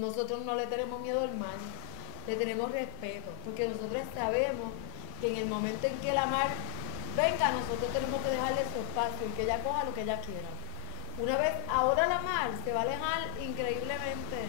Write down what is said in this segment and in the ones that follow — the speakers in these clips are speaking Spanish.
nosotros no le tenemos miedo al mar, le tenemos respeto, porque nosotros sabemos que en el momento en que la mar venga, nosotros tenemos que dejarle su espacio y que ella coja lo que ella quiera. Una vez, ahora la mar se va a alejar increíblemente.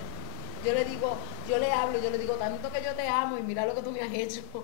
Yo le digo, yo le hablo, yo le digo tanto que yo te amo y mira lo que tú me has hecho.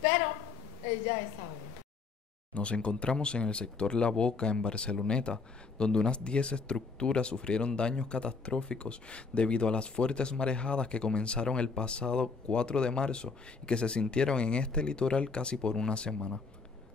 Pero ella es saber. Nos encontramos en el sector La Boca, en Barceloneta, donde unas 10 estructuras sufrieron daños catastróficos debido a las fuertes marejadas que comenzaron el pasado 4 de marzo y que se sintieron en este litoral casi por una semana.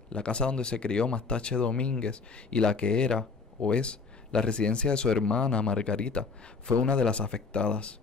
La casa donde se crió Mastache Domínguez y la que era, o es, la residencia de su hermana Margarita, fue una de las afectadas.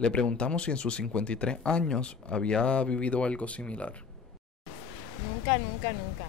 Le preguntamos si en sus 53 años había vivido algo similar. Nunca, nunca, nunca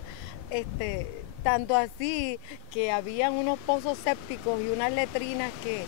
este, tanto así que habían unos pozos sépticos y unas letrinas que,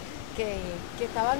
estaban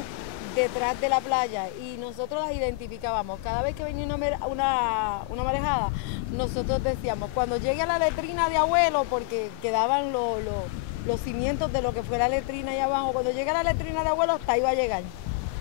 detrás de la playa y nosotros las identificábamos. Cada vez que venía una, una, marejada, nosotros decíamos, cuando llegue a la letrina de abuelo, porque quedaban los cimientos de lo que fue la letrina ahí abajo, cuando llegue a la letrina de abuelo, hasta ahí va a llegar.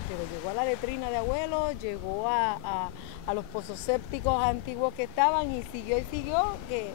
Pero llegó a la letrina de abuelo, llegó a, a los pozos sépticos antiguos que estaban y siguió y siguió, que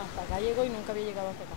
hasta acá llegó y nunca había llegado hasta acá.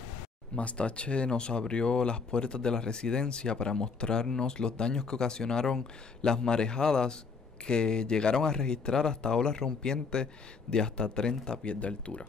Mastache nos abrió las puertas de la residencia para mostrarnos los daños que ocasionaron las marejadas que llegaron a registrar hasta olas rompientes de hasta 30 pies de altura.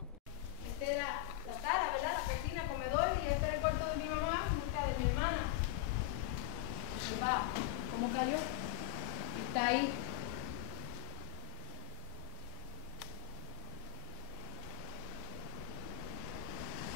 Esta era la sala, ¿verdad? La cocina, comedor y este era el cuarto de mi mamá, nunca de mi hermana. ¿Cómo cayó? Está ahí.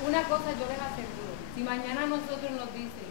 Una cosa yo les aseguro, si mañana nosotros nos dicen,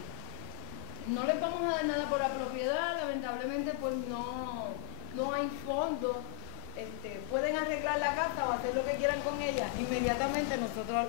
no les vamos a dar nada por la propiedad, lamentablemente pues no, no hay fondo, este, pueden arreglar la casa o hacer lo que quieran con ella, inmediatamente nosotros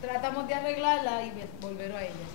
tratamos de arreglarla y volver a ella.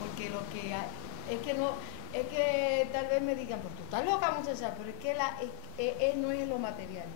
Porque lo que hay, es que no, es que tal vez me digan, pues tú estás loca muchacha, pero es que la, es, no es lo material.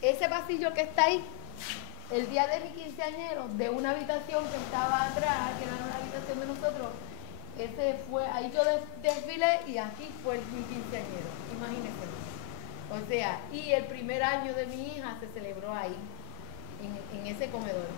ese pasillo que está ahí el día de mi quinceañero, de una habitación que estaba atrás, que era una habitación de nosotros, ese fue, ahí yo desfilé y aquí fue mi quinceañero, imagínense. O sea, y el primer año de mi hija se celebró ahí, en, ese comedor,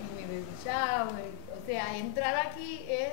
en mi baby shower. O sea, entrar aquí es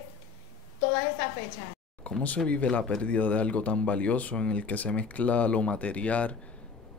todas esas fechas. ¿Cómo se vive la pérdida de algo tan valioso en el que se mezcla lo material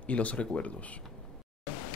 y los recuerdos?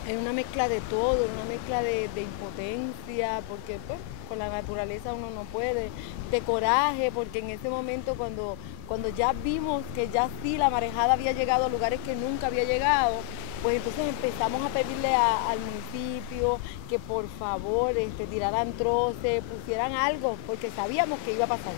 Es una mezcla de todo, una mezcla de, impotencia, porque pues, con la naturaleza uno no puede, de coraje, porque en ese momento cuando, cuando ya vimos que ya sí la marejada había llegado a lugares que nunca había llegado, pues entonces empezamos a pedirle al municipio que por favor este, tiraran troces, pusieran algo, porque sabíamos que iba a pasar.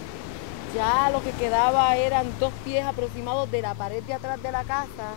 Ya lo que quedaba eran dos pies aproximados de la pared de atrás de la casa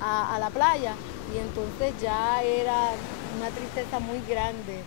a, la playa. Y entonces ya era una tristeza muy grande.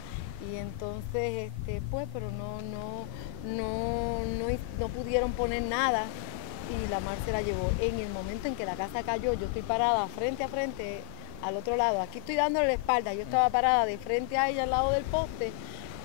Y entonces este pues pero no no no no, no pudieron poner nada. Y la mar se la llevó. En el momento en que la casa cayó yo estoy parada frente a frente al otro lado. Aquí estoy dándole la espalda. Yo estaba parada de frente a ella al lado del poste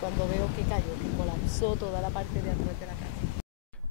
cuando veo que cayó que colapsó toda la parte de atrás de la casa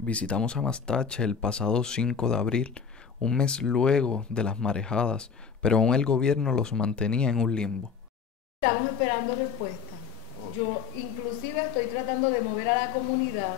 visitamos a Mastache el pasado 5 de abril un mes luego de las marejadas, pero aún el gobierno los mantenía en un limbo. Estamos esperando respuesta. Yo inclusive estoy tratando de mover a la comunidad.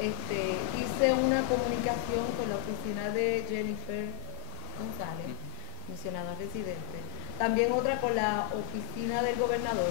Este, hice una comunicación con la oficina de Jennifer González, funcionada residente. También otra con la oficina del gobernador.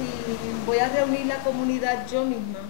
Y voy a reunir la comunidad yo misma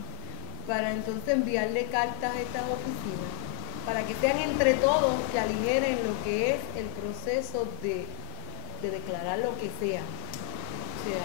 para entonces enviarle cartas a estas oficinas para que sean entre todos que aligeren lo que es el proceso de, declarar lo que sea. O sea,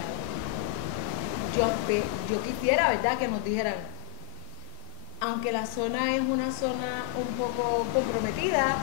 yo, yo quisiera, ¿verdad?, que nos dijeran, aunque la zona es una zona un poco comprometida,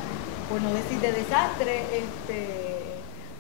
por no decir de desastre, este,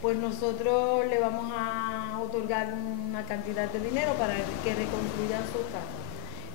pues nosotros le vamos a otorgar una cantidad de dinero para que reconstruyan sus casas.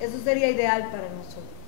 Eso sería ideal para nosotros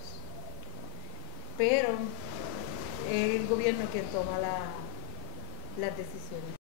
pero es el gobierno quien toma las decisiones.